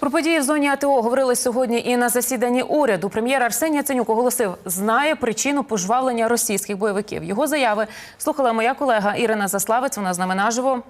Про події в зоні АТО говорили сьогодні і на засіданні уряду. Прем'єр Арсеній Яценюк оголосив, знає причину пожвавлення російських бойовиків. Його заяви слухала моя колега Ірина Заславець. Вона з нами наживо.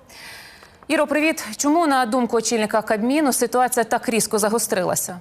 Іро, привіт. Чому на думку очільника Кабміну ситуація так різко загострилася?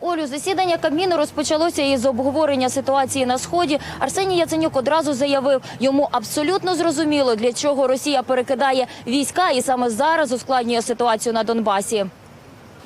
Олю, засідання Кабміну розпочалося із обговорення ситуації на сході. Арсеній Яценюк одразу заявив, йому абсолютно зрозуміло, для чого Росія перекидає війська, і саме зараз ускладнює ситуацію на Донбасі.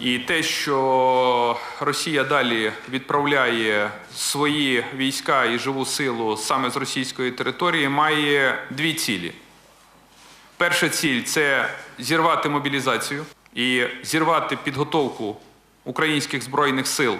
І те, що Росія далі відправляє свої війська і живу силу саме з російської території, має дві цілі. Перша ціль це зірвати мобілізацію і зірвати підготовку українських збройних сил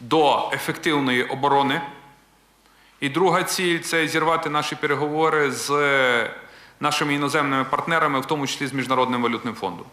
до ефективної оборони. І друга ціль це зірвати наші переговори з нашими іноземними партнерами, в тому числі з Міжнародним валютним фондом.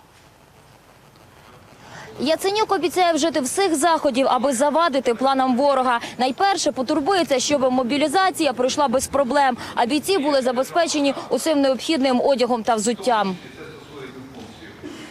Яценюк обіцяє вжити всіх заходів, аби завадити планам ворога. Найперше потурбується, щоб мобілізація пройшла без проблем, а бійці були забезпечені усім необхідним одягом та взуттям.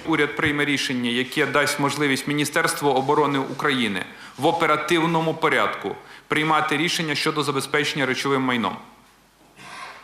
Уряд прийме рішення, яке дасть можливість Міністерству оборони України в оперативному порядку приймати рішення щодо забезпечення речовим майном,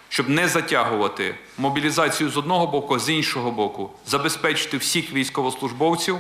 щоб не затягувати мобілізацію з одного боку, з іншого боку, забезпечити всіх військовослужбовців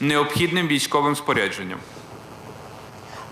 необхідним військовим спорядженням.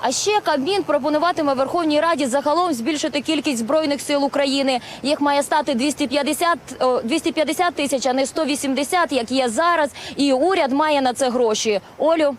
А ще Кабмін пропонуватиме Верховній Раді загалом збільшити кількість збройних сил України. Їх має стати 250, о, 250 тисяч, а не 180, як є зараз. І уряд має на це гроші. Олю.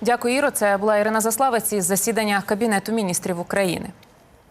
Дякую, Іро. Це була Ірина Заславець із засідання Кабінету міністрів України.